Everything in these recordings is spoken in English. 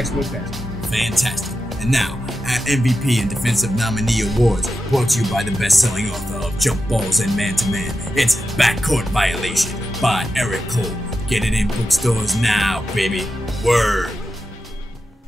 Textbook best. Fantastic. And now, our MVP and Defensive Nominee Awards brought to you by the best-selling author of Jump Balls and Man to Man. It's Backcourt Violation by Eric Cole. Get it in bookstores now, baby. Word.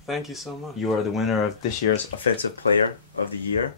Thank you so much. You are the winner of this year's Offensive Player of the Year.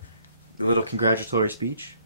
A little congratulatory speech.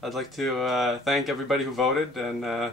I'd like to uh, thank everybody who voted, and uh,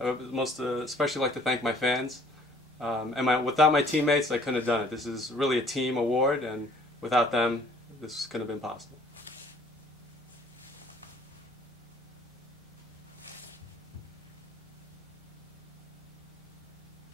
I would most uh, especially like to thank my fans. Um, and my, without my teammates, I couldn't have done it. This is really a team award, and without them, this couldn't have been possible.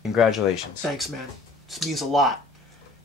Congratulations. Thanks, man. This means a lot.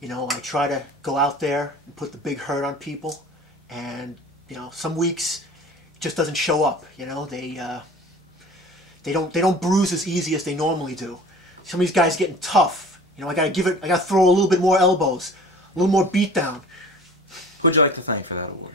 You know, I try to go out there and put the big hurt on people, and you know, some weeks it just doesn't show up. You know, they uh, they don't they don't bruise as easy as they normally do. Some of these guys getting tough. You know, I gotta give it. I gotta throw a little bit more elbows, a little more beatdown. Who'd you like to thank for that award?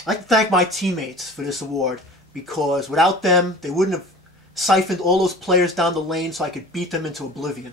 I'd like to thank my teammates for this award because without them, they wouldn't have siphoned all those players down the lane so I could beat them into oblivion.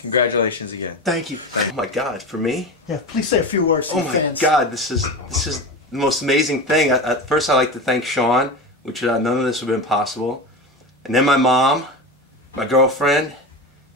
Congratulations again. Thank you. Oh my God, for me? Yeah, please say a few words to Oh your my fans. God, this is this is the most amazing thing. At, at first, I'd like to thank Sean, which uh, none of this would have been possible, and then my mom, my girlfriend,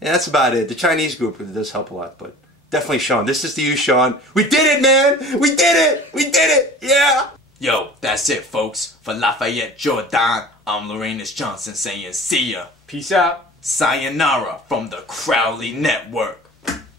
and that's about it. The Chinese group does help a lot, but definitely Sean. This is to you, Sean. We did it, man. We did it. We did it. Yeah. Yo, that's it, folks. For Lafayette Jordan, I'm Lorenus Johnson saying see ya. Peace out. Sayonara from the Crowley Network.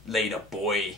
Later, boy.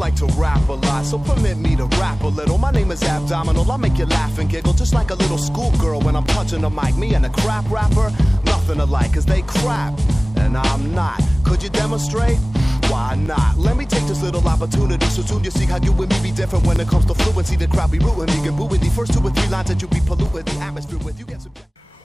Like to rap a lot, so permit me to rap a little. My name is Abdominal, I'll make you laugh and giggle just like a little schoolgirl when I'm touching the mic. Me and a crap rapper, nothing alike, cause they crap, and I'm not. Could you demonstrate? Why not? Let me take this little opportunity so soon you see how you and me be different when it comes to fluency. The crowd be rooting me and booing the first two or three lines that you be polluting the atmosphere with. You get some.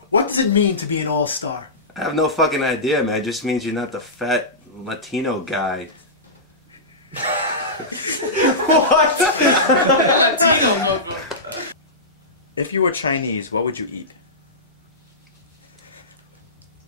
What does it mean to be an all-star? I have no fucking idea, man. It just means you're not the fat Latino guy. If you were Chinese, what would you eat?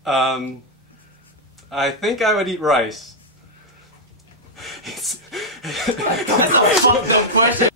Um, I think I would eat rice. It's a fucked up question.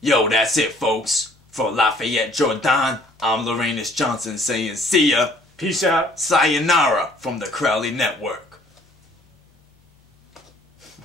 Yo, that's it, folks. For Lafayette Jordan, I'm Lorenus Johnson saying see ya. Peace out. Sayonara from the Crowley Network.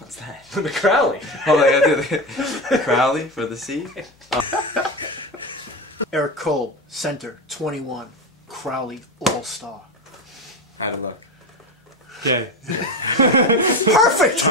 What's that? the Crowley. Oh, I gotta do the Crowley for the C? Eric Cole, center, 21, Crowley, all-star. Out of luck. Okay. Perfect!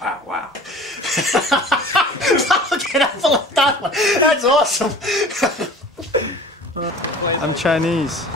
Wow, wow. Get out of that one. That's awesome. I'm Chinese.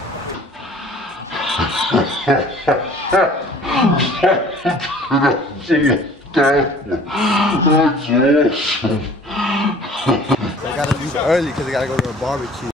I gotta leave early because I gotta go to a barbecue.